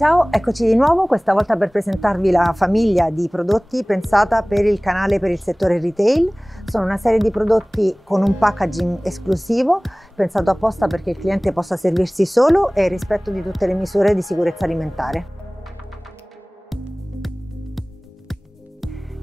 Ciao, eccoci di nuovo, questa volta per presentarvi la famiglia di prodotti pensata per il canale per il settore retail. Sono una serie di prodotti con un packaging esclusivo, pensato apposta perché il cliente possa servirsi solo e rispetto di tutte le misure di sicurezza alimentare.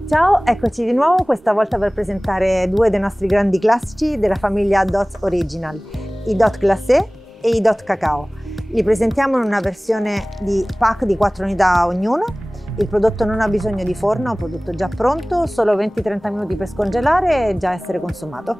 Ciao, eccoci di nuovo, questa volta per presentare due dei nostri grandi classici della famiglia Dots Original, i Dot Glacé e i Dot Cacao. Li presentiamo in una versione di pack di 4 unità ognuno. Il prodotto non ha bisogno di forno, è un prodotto già pronto, solo 20-30 minuti per scongelare e già essere consumato.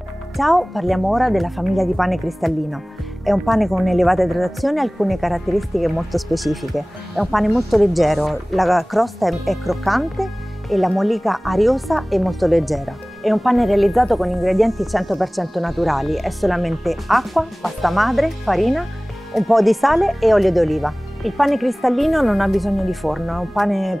Ciao, parliamo ora della famiglia di pane cristallino. È un pane con elevata idratazione e alcune caratteristiche molto specifiche. È un pane molto leggero, la crosta è croccante e la mollica ariosa e molto leggera. È un pane realizzato con ingredienti 100% naturali, è solamente acqua, pasta madre, farina, un po' di sale e olio d'oliva. Il pane cristallino non ha bisogno di forno, è un pane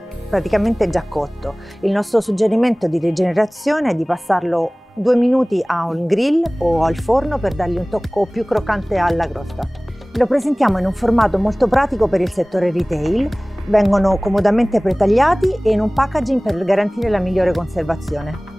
praticamente già cotto. Il nostro suggerimento di rigenerazione è di passarlo due minuti a un grill o al forno per dargli un tocco più croccante alla crosta. Lo presentiamo in un formato molto pratico per il settore retail, vengono comodamente pretagliati e in un packaging per garantire la migliore conservazione.